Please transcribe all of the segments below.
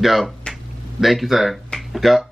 Go. Thank you, sir. Go.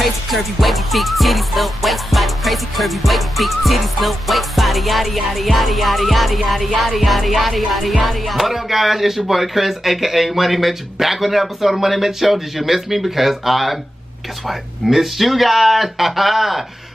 Crazy curvy wavy big titties little waist body crazy curvy wavy big titties little waist body yada yada yada yada yada yada yada yada yada yada yada What up guys, it's your boy Kris aka Money Mitch back with an episode of Money Mitch Show. Did you miss me? Because I, guess what? Missed you guys.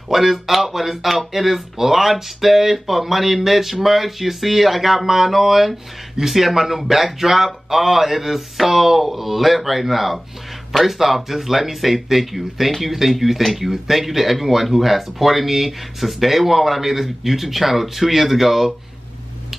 What is up, what is up? It is launch day for Money Mitch merch. You see I got mine on. You see my new backdrop. Oh, it is so lit right now. First off, just let me say thank you. Thank you, thank you, thank you. Thank you to everyone who has supported me since day one when I made this YouTube channel two years ago.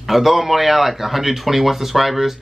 Although I'm only at like 121 subscribers,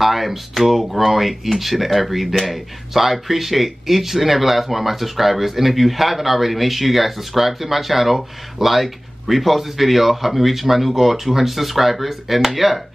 I am still growing each and every day. So I appreciate each and every last one of my subscribers. And if you haven't already, make sure you guys subscribe to my channel, like, repost this video, help me reach my new goal of 200 subscribers. And yeah,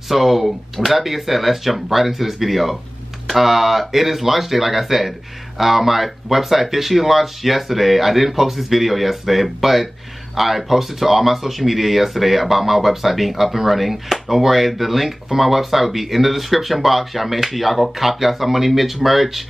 so with that being said, let's jump right into this video. Uh, it is launch day, like I said. Uh, my website officially launched yesterday. I didn't post this video yesterday, but I posted to all my social media yesterday about my website being up and running. Don't worry, the link for my website will be in the description box. Y'all make sure y'all go copy out some Money Mitch merch.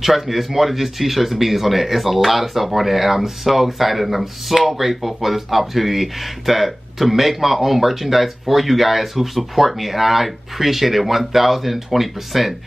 Trust me, there's more than just t-shirts and beanies on there. It's a lot of stuff on there and I'm so excited and I'm so grateful for this opportunity to to make my own merchandise for you guys who support me and I appreciate it 1020%.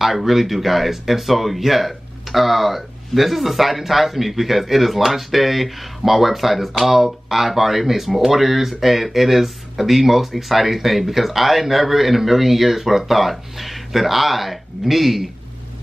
I really do guys. And so yeah, uh, this is exciting times for me because it is launch day, my website is up, I've already made some orders, and it is the most exciting thing because I never in a million years would have thought that I, me,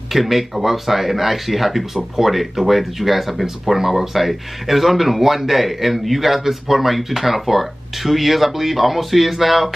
can make a website and actually have people support it the way that you guys have been supporting my website. And it's only been one day, and you guys have been supporting my YouTube channel for two years, I believe, almost two years now.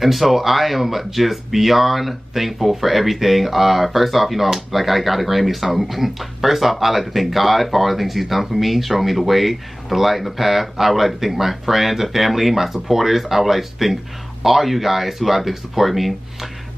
And so I am just beyond thankful for everything. Uh, first off, you know, like I gotta grant me some. first off, I like to thank God for all the things he's done for me, showing me the way, the light and the path. I would like to thank my friends and family, my supporters. I would like to thank all you guys who out there support me.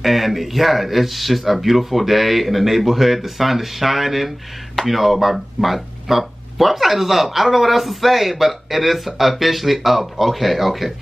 And yeah, it's just a beautiful day in the neighborhood. The sun is shining. You know, my, my, my website is up. I don't know what else to say, but it is officially up. Okay, okay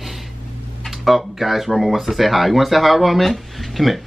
up, guys. Roman wants to say hi. You want to say hi, Roman? Come here.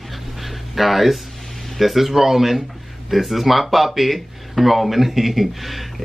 Guys, this is Roman. This is my puppy, Roman.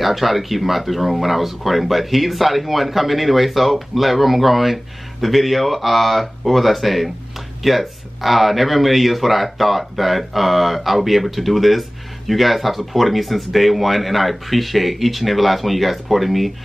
I tried to keep him out this room when I was recording, but he decided he wanted to come in anyway, so let Roman grow in the video. Uh, what was I saying? Yes, uh, never in million years would I thought that uh, I would be able to do this. You guys have supported me since day one, and I appreciate each and every last one of you guys supporting me.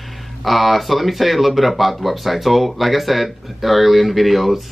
Uh, so let me tell you a little bit about the website. So like I said earlier in the videos,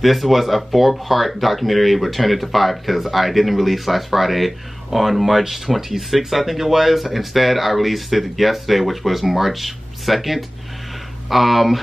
this was a four-part documentary but turned into five because I didn't release last Friday on March 26th, I think it was. Instead, I released it yesterday, which was March 2nd. Um,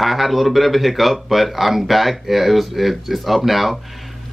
I had a little bit of a hiccup, but I'm back. It was it, it's up now.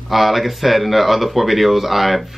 Uh, like I said in the other four videos, I've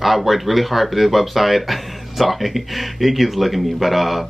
I worked really hard for this website. Sorry, it keeps looking me, but uh,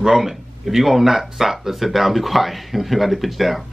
Roman, if you gonna not stop, let's sit down, be quiet. you gotta pitch down.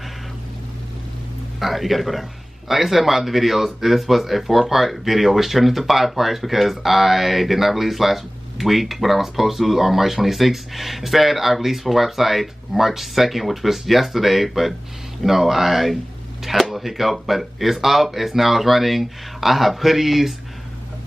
Alright, you gotta go down. Like I said in my other videos, this was a four part video which turned into five parts because I did not release last week when I was supposed to on March 26th. Instead, I released for website March 2nd, which was yesterday, but you know, I had a little hiccup, but it's up, it's now it's running. I have hoodies,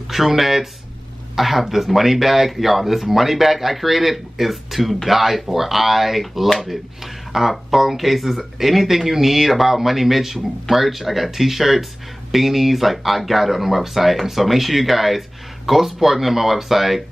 crew necks, I have this money bag. Y'all, this money bag I created is to die for. I love it. Phone cases, anything you need about Money Mitch merch. I got t-shirts, beanies, like I got it on the website. And so make sure you guys go support me on my website,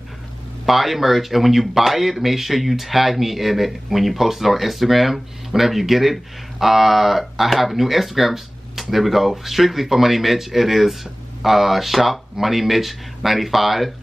buy your merch, and when you buy it, make sure you tag me in it when you post it on Instagram, whenever you get it. Uh, I have a new Instagram, there we go, strictly for Money Mitch. It is uh, shop Money Mitch 95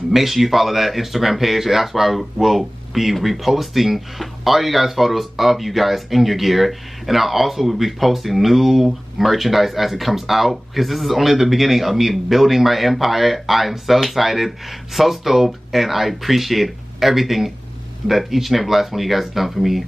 make sure you follow that Instagram page. That's where I will be reposting all you guys photos of you guys in your gear. And I also will be posting new merchandise as it comes out because this is only the beginning of me building my empire. I am so excited so stoked and I appreciate everything that each and every last one of you guys have done for me.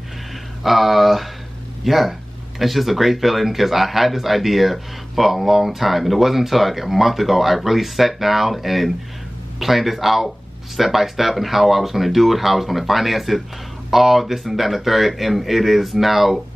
Uh yeah it's just a great feeling because I had this idea for a long time and it wasn't until like a month ago I really sat down and planned this out step by step and how I was going to do it, how I was going to finance it, all this and that and the third, and it is now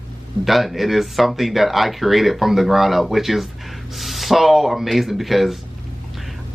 done. It is something that I created from the ground up, which is so amazing because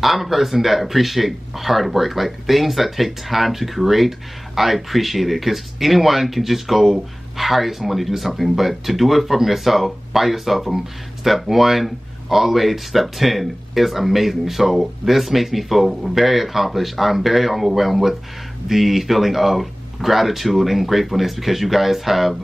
I'm a person that appreciate hard work. Like things that take time to create, I appreciate it because anyone can just go hire someone to do something, but to do it from yourself, by yourself, from step one all the way to step 10 is amazing. So this makes me feel very accomplished. I'm very overwhelmed with the feeling of gratitude and gratefulness because you guys have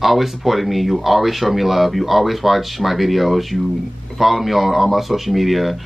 always supported me. You always show me love. You always watch my videos. You follow me on all my social media.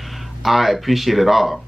I appreciate it all.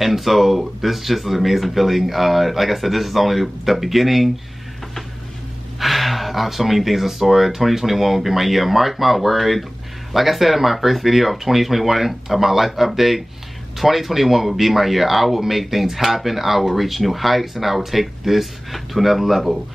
And so this is just an amazing feeling. Uh, like I said, this is only the beginning. I have so many things in store. 2021 will be my year. Mark my word. Like I said in my first video of 2021 of my life update, 2021 will be my year. I will make things happen. I will reach new heights and I will take this to another level.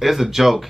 It's a joke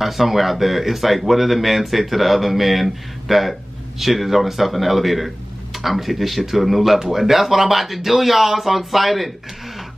uh, somewhere out there. It's like, what did the man say to the other man that shitted on himself in the elevator? I'm gonna take this shit to a new level. And that's what I'm about to do, y'all. So excited.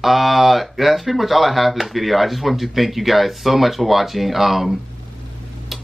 Uh, that's pretty much all I have for this video. I just wanted to thank you guys so much for watching. Um,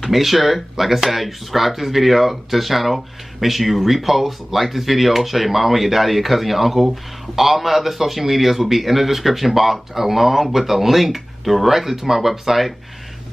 make sure like i said you subscribe to this video to this channel. Make sure you repost like this video show your mama your daddy your cousin your uncle. All my other social medias will be in the description box along with a link directly to my website.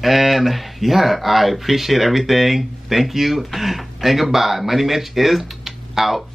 And yeah i appreciate everything. Thank you and goodbye. Money mitch is out